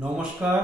নমস্কার,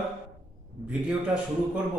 ভিডিওটা শুরু করব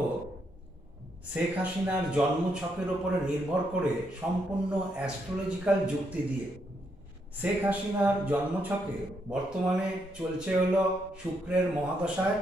শেখ হাসিনার জন্মছকের ওপরে নির্ভর করে সম্পূর্ণ অ্যাস্ট্রোলজিক্যাল যুক্তি দিয়ে। শেখ হাসিনার জন্মছকে বর্তমানে চলছে হলো শুক্রের মহাদশায়,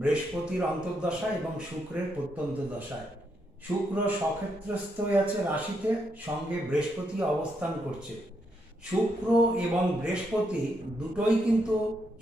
বৃহস্পতির অন্তর্দশায় এবং শুক্রের প্রত্যন্ত দশায় শুক্র সক্ষেত্রস্থ হয়ে আছে রাশিতে, সঙ্গে বৃহস্পতি অবস্থান করছে। শুক্র এবং বৃহস্পতি দুটোই কিন্তু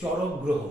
চরক গ্রহ।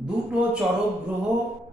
দুটো চরক গ্রহ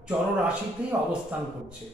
চর রাশিতেই অবস্থান করছে।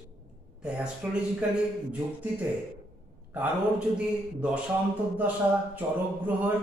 তাই অ্যাস্ট্রোলজিক্যালি যুক্তিতে কারোর যদি দশা, অন্তর্দশা চরক গ্রহের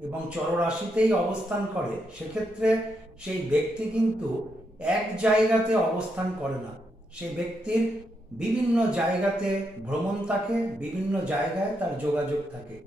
এবং চর রাশিতেই অবস্থান করে, সেক্ষেত্রে সেই ব্যক্তি কিন্তু এক জায়গাতে অবস্থান করে না। সেই ব্যক্তির বিভিন্ন জায়গাতে ভ্রমণ থাকে, বিভিন্ন জায়গায় তার যোগাযোগ থাকে।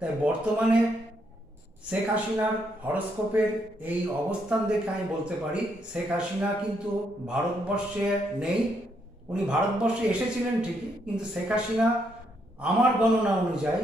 তাই বর্তমানে শেখ হাসিনার হরস্কোপের এই অবস্থান দেখে আমি বলতে পারি, শেখ হাসিনা কিন্তু ভারতবর্ষে নেই। উনি ভারতবর্ষে এসেছিলেন ঠিকই, কিন্তু শেখ হাসিনা আমার গণনা অনুযায়ী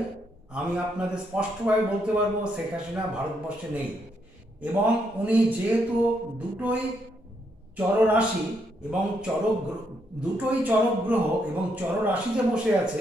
আমি আপনাদের স্পষ্টভাবে বলতে পারব, শেখ হাসিনা ভারতবর্ষে নেই। এবং উনি যেহেতু দুটোই চররাশি এবং চরক দুটোই চরক গ্রহ এবং চররাশিতে বসে আছে,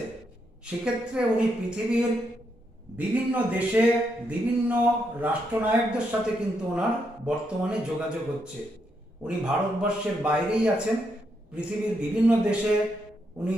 সেক্ষেত্রে উনি পৃথিবীর বিভিন্ন দেশে বিভিন্ন রাষ্ট্রনায়কদের সাথে কিন্তু ওনার বর্তমানে যোগাযোগ হচ্ছে। উনি ভারতবর্ষের বাইরেই আছেন, পৃথিবীর বিভিন্ন দেশে উনি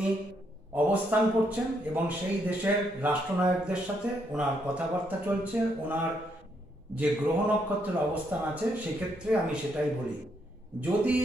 অবস্থান করছেন এবং সেই দেশের রাষ্ট্রনায়কদের সাথে ওনার কথাবার্তা চলছে, ওনার যে গ্রহ নক্ষত্রের অবস্থান আছে, সেক্ষেত্রে আমি সেটাই বলি। যদি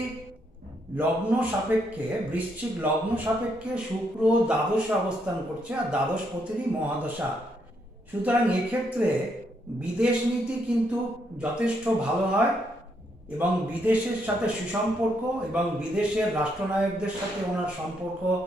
লগ্ন সাপেক্ষে, বৃশ্চিক লগ্ন সাপেক্ষে শুক্র দ্বাদশে অবস্থান করছে, আর দ্বাদশ পতিরই মহাদশা সুতরাং এক্ষেত্রে বিদেশ নীতি কিন্তু যথেষ্ট ভালো হয় এবং বিদেশের সাথে সুসম্পর্ক এবং বিদেশের রাষ্ট্রনায়কদের সাথে ওনার সম্পর্ক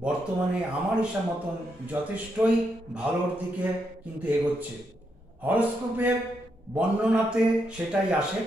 বর্তমানে আমার হিসাব মতন যথেষ্টই ভালোর দিকে কিন্তু এগোচ্ছে। হরস্কোপের বর্ণনাতে সেটাই আসে।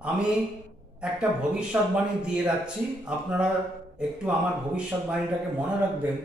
আমি একটা ভবিষ্যৎবাণী দিয়ে রাখছি। আপনারা একটু আমার ভবিষ্যৎবাণীটাকে মনে রাখবেন।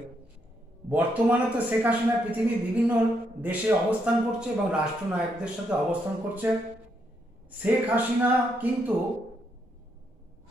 বর্তমানে তো শেখ হাসিনা পৃথিবীর বিভিন্ন দেশে অবস্থান করছে এবং রাষ্ট্রনায়কদের সাথে অবস্থান করছে। শেখ হাসিনা কিন্তু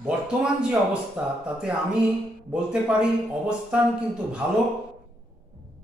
বর্তমান যে অবস্থা, তাতে আমি বলতে পারি অবস্থান কিন্তু ভালো।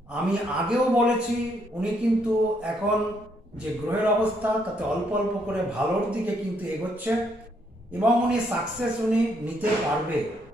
আমি আগেও বলেছি, উনি কিন্তু এখন যে গ্রহের অবস্থা, তাতে অল্প অল্প করে ভালোর দিকে কিন্তু এগোচ্ছে এবং উনি সাকসেস উনি নিতে পারবে।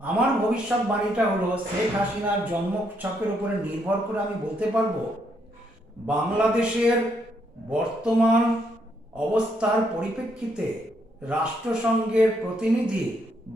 আমার ভবিষ্যৎবাণীটা হলো, শেখ হাসিনার জন্ম উপরে নির্ভর করে আমি বলতে পারব, বাংলাদেশের বর্তমান অবস্থার পরিপ্রেক্ষিতে রাষ্ট্রসংঘের প্রতিনিধি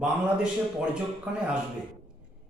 বাংলাদেশে পর্যবেক্ষণে আসবে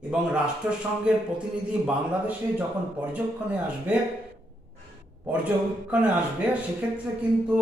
এবং রাষ্ট্রসংঘের প্রতিনিধি বাংলাদেশে যখন পর্যবেক্ষণে আসবে পর্যবেক্ষণে আসবে, সেক্ষেত্রে কিন্তু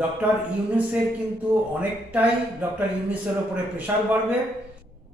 ডক্টর ইউনিসের কিন্তু অনেকটাই ডক্টর ইউনিসের ওপরে প্রেশার বাড়বে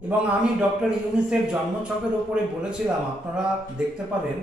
এবং আমি ডক্টর ইউনিসের জন্মছকের ওপরে বলেছিলাম, আপনারা দেখতে পারেন,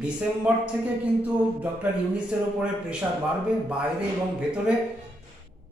ডিসেম্বর থেকে কিন্তু ডক্টর ইউনিসের ওপরে প্রেশার বাড়বে বাইরে এবং ভেতরে।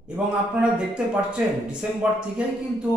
এবং আপনারা দেখতে পাচ্ছেন, ডিসেম্বর থেকেই কিন্তু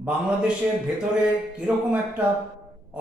বাংলাদেশের ভেতরে কীরকম একটা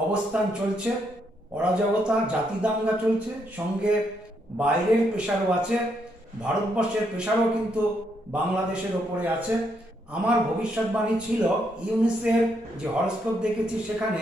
অবস্থান চলছে, অরাজকতা, জাতিদাঙ্গা চলছে, সঙ্গে বাইরের প্রেশারও আছে। ভারতবর্ষের প্রেশারও কিন্তু বাংলাদেশের ওপরে আছে। আমার ভবিষ্যৎবাণী ছিল ইউনিসের যে হরস্কোপ দেখেছি সেখানে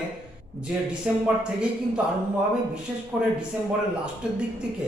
যে ডিসেম্বর থেকেই কিন্তু আরম্ভ হবে, বিশেষ করে ডিসেম্বরের লাস্টের দিক থেকে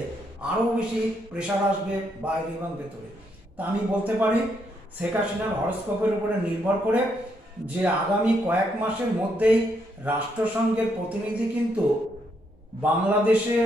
আরও বেশি প্রেশার আসবে বাইরে এবং ভেতরে। তা আমি বলতে পারি, শেখ হাসিনার হরস্কোপের উপরে নির্ভর করে যে আগামী কয়েক মাসের মধ্যেই রাষ্ট্রসংঘের প্রতিনিধি কিন্তু বাংলাদেশে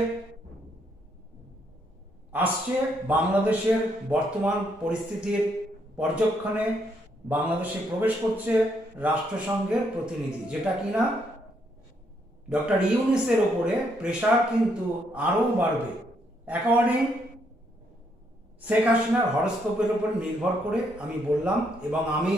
আসছে বাংলাদেশের বর্তমান পরিস্থিতির পর্যক্ষণে বাংলাদেশে প্রবেশ করছে রাষ্ট্রসংঘের প্রতিনিধি, যেটা কিনা ডক্টর ইউনিসের ওপরে প্রেশার কিন্তু আরও বাড়বে। অ্যাকর্ডিং শেখ হাসিনার হরস্কোপের উপর নির্ভর করে আমি বললাম, এবং আমি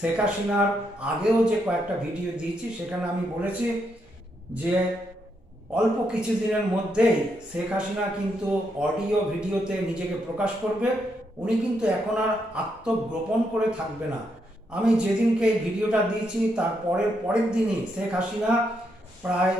শেখ হাসিনার আগেও যে কয়েকটা ভিডিও দিয়েছি, সেখানে আমি বলেছি যে অল্প কিছুদিনের মধ্যেই শেখ হাসিনা কিন্তু অডিও ভিডিওতে নিজেকে প্রকাশ করবে। উনি কিন্তু এখন আর আত্মগোপন করে থাকবে না। আমি যেদিনকে এই ভিডিওটা দিয়েছি, তার পরের পরের দিনই শেখ হাসিনা প্রায়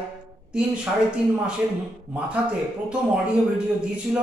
তিন, সাড়ে তিন মাসের মাথাতে প্রথম অডিও ভিডিও দিয়েছিল।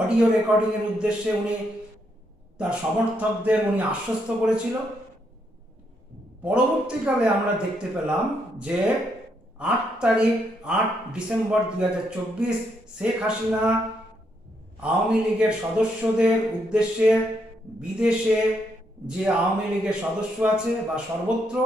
অডিও রেকর্ডিংয়ের উদ্দেশ্যে উনি তার সমর্থকদের উনি আশ্বস্ত করেছিল। পরবর্তীকালে আমরা দেখতে পেলাম যে আট তারিখ, আট ডিসেম্বর দুই হাজার চব্বিশ, শেখ হাসিনা আওয়ামী লীগের সদস্যদের উদ্দেশ্যে বিদেশে যে আওয়ামী লীগের সদস্য আছে বা সর্বত্র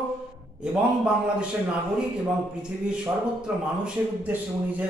এবং বাংলাদেশের নাগরিক এবং পৃথিবীর সর্বত্র মানুষের উদ্দেশ্যে উনি যে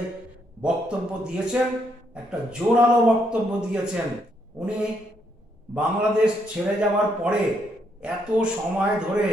বক্তব্য দিয়েছেন, একটা জোরালো বক্তব্য দিয়েছেন, উনি বাংলাদেশ ছেড়ে যাওয়ার পরে এত সময় ধরে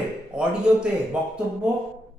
অডিওতে বক্তব্য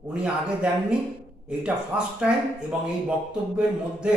উনি আগে দেননি। এইটা ফার্স্ট টাইম এবং এই বক্তব্যের মধ্যে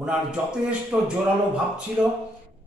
ওনার যথেষ্ট জোরালো ভাব ছিল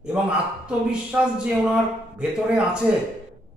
এবং আত্মবিশ্বাস যে ওনার ভেতরে আছে,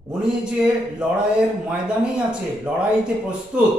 উনি যে লড়াইয়ের ময়দানেই আছে, লড়াইতে প্রস্তুত,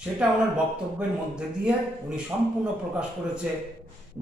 সেটা ওনার বক্তব্যের মধ্যে দিয়ে উনি সম্পূর্ণ প্রকাশ করেছে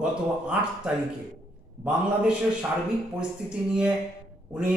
গত আট তারিখে। বাংলাদেশের সার্বিক পরিস্থিতি নিয়ে উনি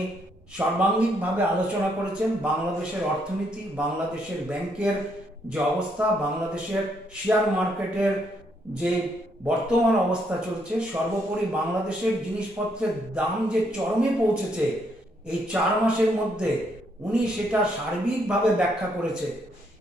সর্বাঙ্গিকভাবে আলোচনা করেছেন। বাংলাদেশের অর্থনীতি, বাংলাদেশের ব্যাংকের যে অবস্থা বাংলাদেশের শেয়ার মার্কেটের যে বর্তমান অবস্থা চলছে, সর্বোপরি বাংলাদেশের জিনিসপত্রের দাম যে চরমে পৌঁছেছে, এই চার মাসের মধ্যে উনি সেটা সার্বিকভাবে ব্যাখ্যা করেছে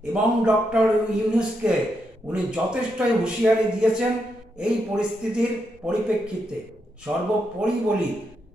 এবং ডক্টর ইউনুসকে উনি যথেষ্টই হুঁশিয়ারি দিয়েছেন এই পরিস্থিতির পরিপ্রেক্ষিতে। সর্বোপরি বলি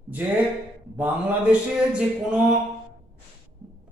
যে, বাংলাদেশে যে কোনো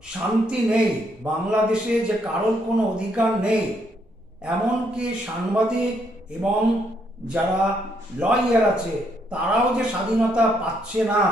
শান্তি নেই। বাংলাদেশে যে কারোর কোনো অধিকার নেই, এমনকি সাংবাদিক এবং যারা লয়ার আছে, তারাও যে স্বাধীনতা পাচ্ছে না,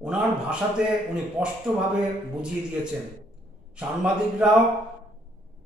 ওনার ভাষাতে উনি স্পষ্টভাবে বুঝিয়ে দিয়েছেন। সাংবাদিকরাও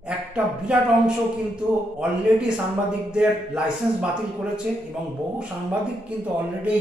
একটা বিরাট অংশ কিন্তু অলরেডি সাংবাদিকদের লাইসেন্স বাতিল করেছে এবং বহু সাংবাদিক কিন্তু অলরেডি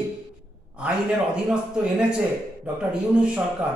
আইনের অধীনস্থ এনেছে। ডক্টর ইউনুস সরকার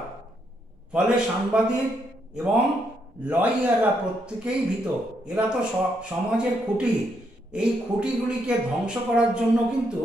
ফলে সাংবাদিক এবং লয়াররা প্রত্যেকেই ভীত। এরা তো সমাজের খুঁটি। এই খুঁটিগুলিকে ধ্বংস করার জন্য কিন্তু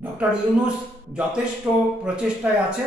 ডক্টর ইউনুস যথেষ্ট প্রচেষ্টায় আছে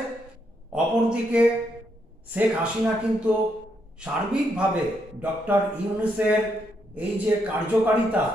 অপরদিকে শেখ হাসিনা কিন্তু সার্বিকভাবে ডক্টর ইউনুসের এই যে কার্যকারিতা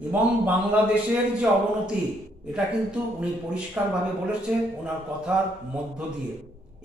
এবং বাংলাদেশের যে অবনতি, এটা কিন্তু উনি পরিষ্কারভাবে বলেছে ওনার কথার মধ্য দিয়ে।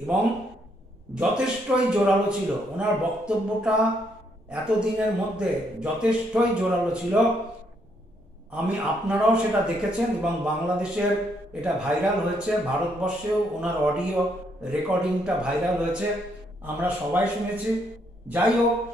এবং যথেষ্টই জোরালো ছিল। ওনার বক্তব্যটা এতদিনের মধ্যে যথেষ্টই জোরালো ছিল। আমি আপনারাও সেটা দেখেছেন এবং বাংলাদেশের এটা ভাইরাল হয়েছে। ভারতবর্ষেও ওনার অডিও রেকর্ডিংটা ভাইরাল হয়েছে। আমরা সবাই শুনেছি। যাই হোক,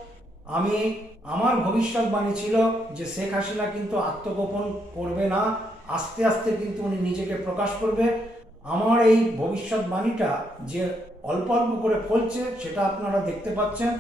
আমি, আমার ভবিষ্যৎবাণী ছিল যে শেখ হাসিনা কিন্তু আত্মগোপন করবে না। আস্তে আস্তে কিন্তু উনি নিজেকে প্রকাশ করবে। আমার এই ভবিষ্যৎবাণীটা যে অল্প অল্প করে ফলছে, সেটা আপনারা দেখতে পাচ্ছেন।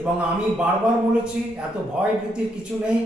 এবং আমি বারবার বলেছি, এত ভয় ভীতির কিছু নেই।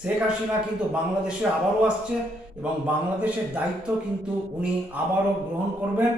শেখ হাসিনা কিন্তু বাংলাদেশে আবারও আসছে এবং বাংলাদেশের দায়িত্ব কিন্তু উনি আবারও গ্রহণ করবেন।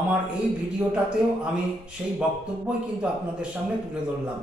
আমার এই ভিডিওটাতেও আমি সেই বক্তব্যই কিন্তু আপনাদের সামনে তুলে ধরলাম।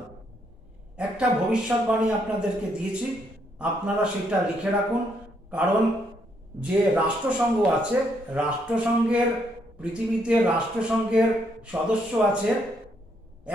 একটা ভবিষ্যৎবাণী আপনাদেরকে দিয়েছি, আপনারা সেটা লিখে রাখুন। কারণ যে রাষ্ট্রসংঘ আছে, রাষ্ট্রসংঘের পৃথিবীতে রাষ্ট্রসংঘের সদস্য আছে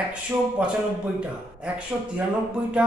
একশো পঁচানব্বইটা, একশো তিরানব্বইটা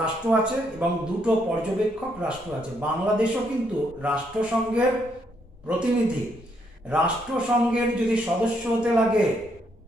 রাষ্ট্র আছে এবং দুটো পর্যবেক্ষক রাষ্ট্র আছে। বাংলাদেশও কিন্তু রাষ্ট্রসংঘের প্রতিনিধি। রাষ্ট্রসংঘের যদি সদস্য হতে লাগে,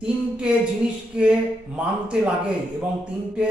তিনটে জিনিসকে মানতে লাগে এবং তিনটে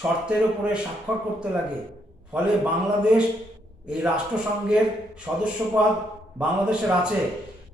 শর্তের উপরে স্বাক্ষর করতে লাগে, ফলে বাংলাদেশ এই রাষ্ট্রসংঘের সদস্যপদ বাংলাদেশের আছে।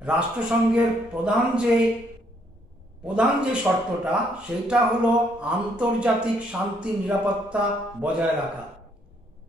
রাষ্ট্রসংঘের প্রধান যে প্রধান যে শর্তটা, সেইটা হলো আন্তর্জাতিক শান্তি নিরাপত্তা বজায় রাখা।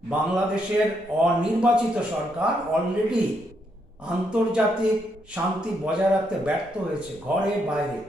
বাংলাদেশের অনির্বাচিত সরকার অলরেডি আন্তর্জাতিক শান্তি বজায় রাখতে ব্যর্থ হয়েছে ঘরে বাইরে।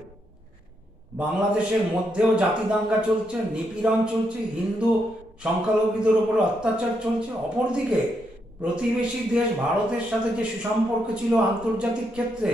বাংলাদেশের মধ্যেও জাতি দাঙ্গা চলছে, নিপীড়ন চলছে, হিন্দু সংখ্যালঘুদের উপরে অত্যাচার চলছে, অপরদিকে প্রতিবেশী দেশ ভারতের সাথে যে সুসম্পর্ক ছিল আন্তর্জাতিক ক্ষেত্রে,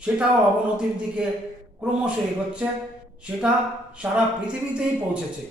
সেটাও অবনতির দিকে ক্রমশ এগোচ্ছে, সেটা সারা পৃথিবীতেই পৌঁছেছে।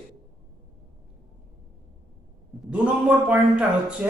দু নম্বর পয়েন্টটা হচ্ছে,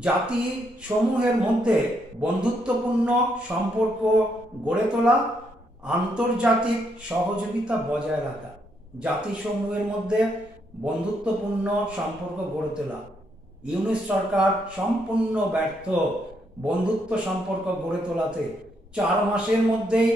জাতি সমূহের মধ্যে বন্ধুত্বপূর্ণ সম্পর্ক গড়ে তোলা, আন্তর্জাতিক সহযোগিতা বজায় রাখা। জাতিসমূহের মধ্যে বন্ধুত্বপূর্ণ সম্পর্ক গড়ে তোলা। ইউনিস সরকার সম্পূর্ণ ব্যর্থ বন্ধুত্ব সম্পর্ক গড়ে তোলাতে। চার মাসের মধ্যেই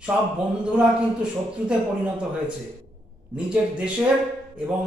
সব বন্ধুরা কিন্তু শত্রুতে পরিণত হয়েছে। নিজের দেশের এবং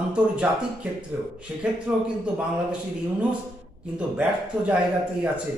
আন্তর্জাতিক ক্ষেত্রেও। সেক্ষেত্রেও কিন্তু বাংলাদেশের ইউনুস কিন্তু ব্যর্থ জায়গাতেই আছে।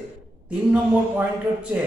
তিন নম্বর পয়েন্ট হচ্ছে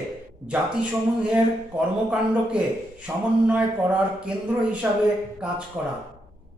জাতিসমূহের কর্মকাণ্ডকে সমন্বয় করার কেন্দ্র হিসাবে কাজ করা।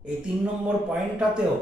এই তিন নম্বর পয়েন্টটাতেও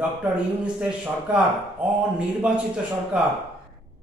ডক্টর ইউনিসের সরকার, অনির্বাচিত সরকার,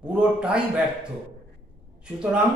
পুরোটাই ব্যর্থ। সুতরাং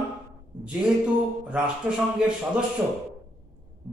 যেহেতু রাষ্ট্রসংঘের সদস্য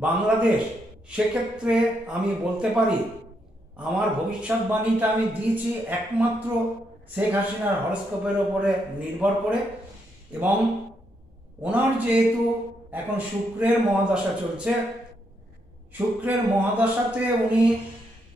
বাংলাদেশ, সেক্ষেত্রে আমি বলতে পারি, আমার ভবিষ্যৎবাণীটা আমি দিয়েছি একমাত্র শেখ হাসিনার হরস্কোপের ওপরে নির্ভর করে এবং ওনার যেহেতু এখন শুক্রের মহাদশা চলছে, শুক্রের মহাদশাতে উনি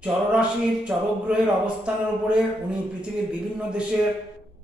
চররাশির চরগ্রহের অবস্থানের উপরে উনি পৃথিবীর বিভিন্ন দেশে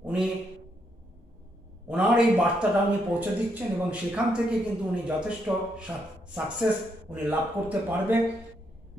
উনি ওনার এই বার্তাটা উনি পৌঁছে দিচ্ছেন এবং সেখান থেকে কিন্তু উনি যথেষ্ট সাকসেস উনি লাভ করতে পারবে।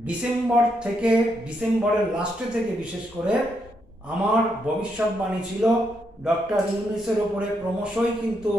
ডিসেম্বর থেকে, ডিসেম্বরের লাস্টে থেকে বিশেষ করে আমার ভবিষ্যৎবাণী ছিল, ডক্টর ইউনিসের ওপরে ক্রমশই কিন্তু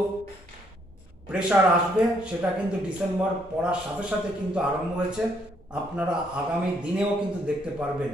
প্রেশার আসবে, সেটা কিন্তু ডিসেম্বর পড়ার সাথে সাথে কিন্তু আরম্ভ হয়েছে। আপনারা আগামী দিনেও কিন্তু দেখতে পারবেন।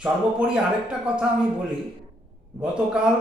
সর্বোপরি আরেকটা কথা আমি বলি, গতকাল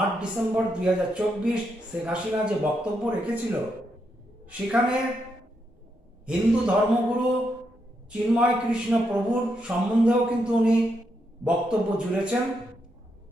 আট ডিসেম্বর দুই হাজার চব্বিশ শেখ হাসিনা যে বক্তব্য রেখেছিল, সেখানে হিন্দু ধর্মগুরু চিন্ময় কৃষ্ণ প্রভুর সম্বন্ধেও কিন্তু উনি বক্তব্য জুড়েছেন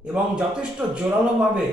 এবং যথেষ্ট জোরালোভাবে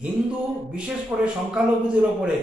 হিন্দু বিশেষ করে সংখ্যালঘুদের ওপরে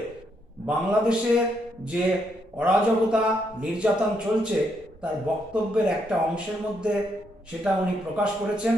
বাংলাদেশে যে অরাজকতা নির্যাতন চলছে, তার বক্তব্যের একটা অংশের মধ্যে সেটা উনি প্রকাশ করেছেন।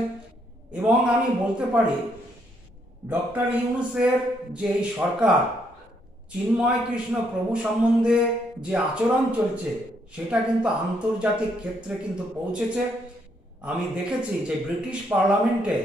এবং আমি বলতে পারি, ডক্টর ইউনুসের যে এই সরকার, চিন্ময় কৃষ্ণ প্রভু সম্বন্ধে যে আচরণ চলছে, সেটা কিন্তু আন্তর্জাতিক ক্ষেত্রে কিন্তু পৌঁছেছে। আমি দেখেছি যে ব্রিটিশ পার্লামেন্টে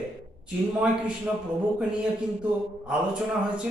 চিন্ময় কৃষ্ণ প্রভুকে নিয়ে কিন্তু আলোচনা হয়েছে।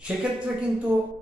সেক্ষেত্রে কিন্তু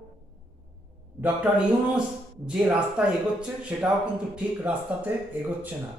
ডক্টর ইউনুস যে রাস্তায় এগোচ্ছে, সেটাও কিন্তু ঠিক রাস্তাতে এগোচ্ছে না।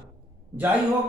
যাই হোক,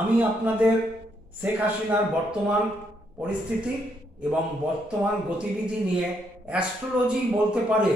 আমি আপনাদের শেখ হাসিনার বর্তমান পরিস্থিতি এবং বর্তমান গতিবিধি নিয়ে অ্যাস্ট্রোলজি বলতে পারে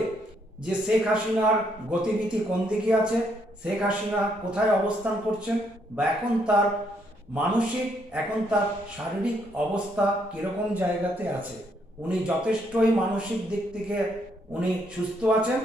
যে শেখ হাসিনার গতিবিধি কোন দিকে আছে, শেখ হাসিনা কোথায় অবস্থান করছেন বা এখন তার মানসিক, এখন তার শারীরিক অবস্থা কীরকম জায়গাতে আছে, উনি যথেষ্টই মানসিক দিক থেকে উনি সুস্থ আছেন।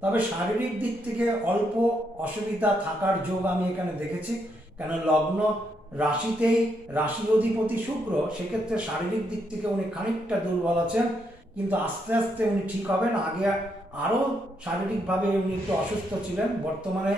তবে শারীরিক দিক থেকে অল্প অসুবিধা থাকার যোগ আমি এখানে দেখেছি। কেন লগ্ন রাশিতেই রাশি অধিপতি শুক্র, সেক্ষেত্রে শারীরিক দিক থেকে উনি খানিকটা দুর্বল আছেন। কিন্তু আস্তে আস্তে উনি ঠিক হবেন। আগে আরও শারীরিকভাবে উনি একটু অসুস্থ ছিলেন। বর্তমানে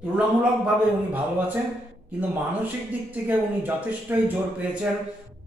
তুলনামূলকভাবে উনি ভালো আছেন। কিন্তু মানসিক দিক থেকে উনি যথেষ্টই জোর পেয়েছেন।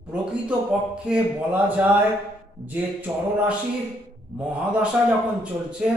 প্রকৃত পক্ষে বলা যায় যে চররাশির মহাদশা যখন চলছে,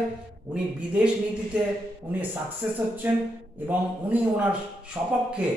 উনি বিদেশ নীতিতে উনি সাকসেস হচ্ছেন এবং উনি ওনার সপক্ষে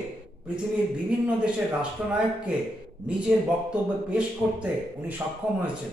পৃথিবীর বিভিন্ন দেশের রাষ্ট্রনায়ককে নিজের বক্তব্য পেশ করতে উনি সক্ষম হয়েছেন।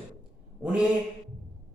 উনি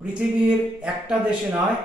পৃথিবীর একটা দেশে নয়,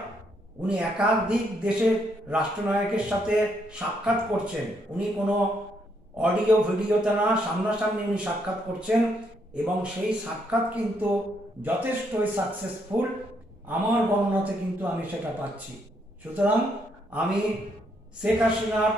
উনি একাধিক দেশের রাষ্ট্রনায়কের সাথে সাক্ষাৎ করছেন। উনি কোনো অডিও, ভিডিওতে না, সামনাসামনি উনি সাক্ষাৎ করছেন। এবং সেই সাক্ষাৎ কিন্তু যথেষ্টই সাকসেসফুল আমার গণনাতে কিন্তু আমি সেটা পাচ্ছি। সুতরাং আমি শেখ হাসিনার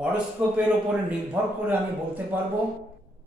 হরস্কোপের ওপরে নির্ভর করে আমি বলতে পারব,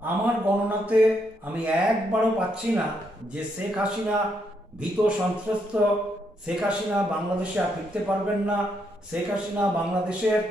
আমার গণনাতে আমি একবারও পাচ্ছি না যে শেখ হাসিনা ভীত সন্ত্রস্ত। শেখ হাসিনা বাংলাদেশে আর ফিরতে পারবেন না। শেখ হাসিনা বাংলাদেশের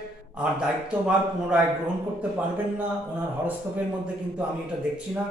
আর দায়িত্বভার পুনরায় গ্রহণ করতে পারবেন না। ওনার হরস্কোপের মধ্যে কিন্তু আমি এটা দেখছি না।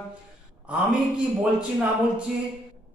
আমি কি বলছি, না বলছি,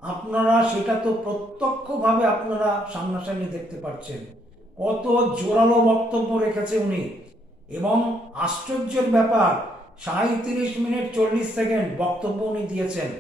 আপনারা সেটা তো প্রত্যক্ষভাবে আপনারা সামনাসামনি দেখতে পাচ্ছেন। কত জোরালো বক্তব্য রেখেছে উনি। এবং আশ্চর্যের ব্যাপার সাঁত্রিশ মিনিট চল্লিশ সেকেন্ড বক্তব্য উনি দিয়েছেন।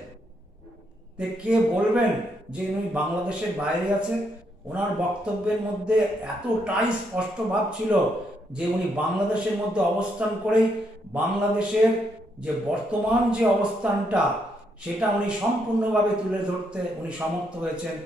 কে বলবেন যে উনি বাংলাদেশের বাইরে আছে? ওনার বক্তব্যের মধ্যে এতটাই স্পষ্ট ভাব ছিল যে উনি বাংলাদেশের মধ্যে অবস্থান করেই বাংলাদেশের যে বর্তমান যে অবস্থানটা, সেটা উনি সম্পূর্ণভাবে তুলে ধরতে উনি সমর্থ হয়েছেন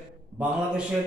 বাংলাদেশের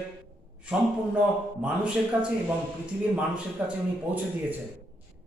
সম্পূর্ণ মানুষের কাছে এবং পৃথিবীর মানুষের কাছে উনি পৌঁছে দিয়েছেন।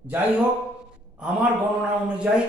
যাই হোক, আমার গণনা অনুযায়ী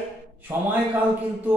সময়কাল কিন্তু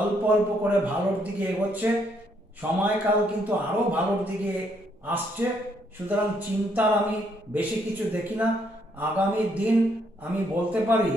অল্প অল্প করে ভালোর দিকে এগোচ্ছে, সময়কাল কিন্তু আরও ভালোর দিকে আসছে। সুতরাং চিন্তার আমি বেশি কিছু দেখি না। আগামী দিন আমি বলতে পারি,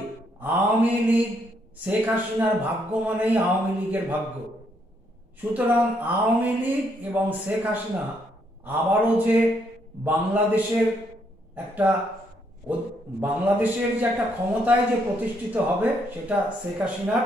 আওয়ামী লীগ শেখ হাসিনার ভাগ্য মানেই আওয়ামী লীগের ভাগ্য। সুতরাং আওয়ামী লীগ এবং শেখ হাসিনা আবারও যে বাংলাদেশের একটা বাংলাদেশের যে একটা ক্ষমতায় যে প্রতিষ্ঠিত হবে, সেটা শেখ হাসিনার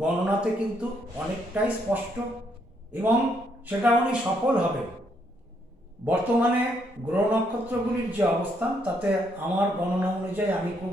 গণনাতে কিন্তু অনেকটাই স্পষ্ট এবং সেটা উনি সফল হবে বর্তমানে গ্রহ নক্ষত্রগুলির যে অবস্থান, তাতে আমার গণনা অনুযায়ী আমি খুব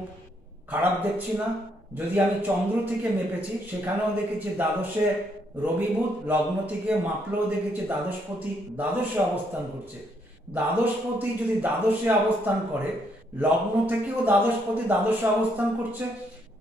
খারাপ দেখছি না। যদি আমি চন্দ্র থেকে মেপেছি, সেখানেও দেখেছি দ্বাদশে রবি বুধ, লগ্ন থেকে মাপলেও দেখেছি দ্বাদশপতি দ্বাদশে অবস্থান করছে। দ্বাদশপতি যদি দ্বাদশে অবস্থান করে, লগ্ন থেকেও দ্বাদশপতি দ্বাদশে অবস্থান করছে,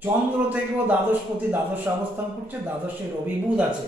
চন্দ্র থেকেও দ্বাদশপতি দ্বাদশে অবস্থান করছে, দ্বাদশে রবি বুধ আছে।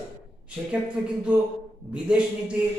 সেক্ষেত্রে কিন্তু বিদেশ নীতি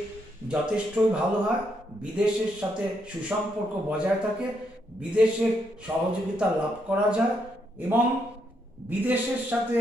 যথেষ্টই ভালো হয়। বিদেশের সাথে সুসম্পর্ক বজায় থাকে। বিদেশের সহযোগিতা লাভ করা যায়। এবং বিদেশের সাথে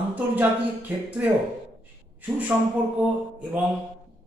আন্তর্জাতিক ক্ষেত্রেও সুসম্পর্ক এবং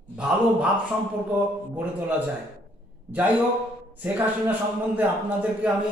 ভালো ভাব সম্পর্ক গড়ে তোলা যায়। যাই হোক, শেখ হাসিনা সম্বন্ধে আপনাদেরকে আমি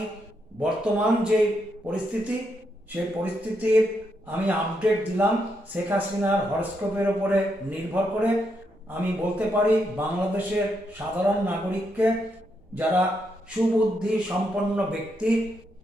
বর্তমান যে পরিস্থিতি সেই পরিস্থিতির আমি আপডেট দিলাম শেখ হাসিনার হরস্কোপের ওপরে নির্ভর করে। আমি বলতে পারি, বাংলাদেশের সাধারণ নাগরিককে যারা সুবুদ্ধি সম্পন্ন ব্যক্তি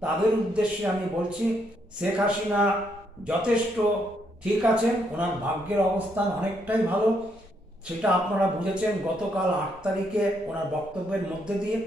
তাদের উদ্দেশ্যে আমি বলছি, শেখ হাসিনা যথেষ্ট ঠিক আছেন, ওনার ভাগ্যের অবস্থান অনেকটাই ভালো। সেটা আপনারা বুঝেছেন, গতকাল আট তারিখে ওনার বক্তব্যের মধ্যে দিয়ে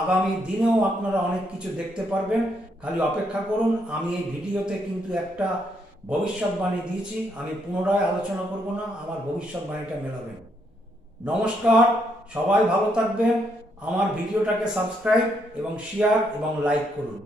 আগামী দিনেও আপনারা অনেক কিছু দেখতে পারবেন। খালি অপেক্ষা করুন, আমি এই ভিডিওতে কিন্তু একটা ভবিষ্যৎবাণী দিয়েছি, আমি পুনরায় আলোচনা করব না, আমার ভবিষ্যৎবাণীটা মেলাবেন। নমস্কার, সবাই ভালো থাকবেন, আমার ভিডিওটাকে সাবস্ক্রাইব এবং শেয়ার এবং লাইক করুন।